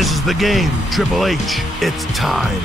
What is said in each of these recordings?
This is the game, Triple H. It's time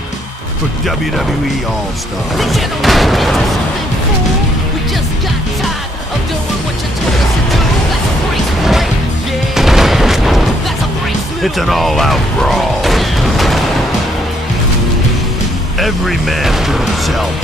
for WWE All Star. Into something fool. We just got tired of doing what you told us to do. That's a break, right? Yeah. That's a break. It's an all out brawl. Every man for himself.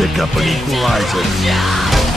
Pick up an equalizer.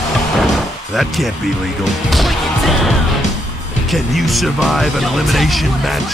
That can't be legal. Can you survive an elimination match?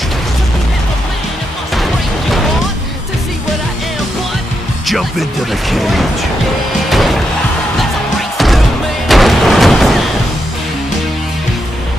Jump into the cage.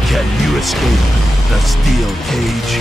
Can you escape the steel cage?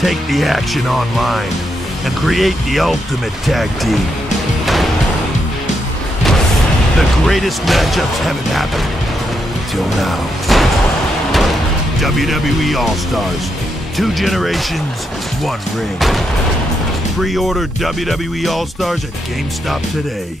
Take the action online and create the ultimate tag team. Greatest matchups haven't happened till now. WWE All Stars. Two generations, one ring. Pre order WWE All Stars at GameStop today.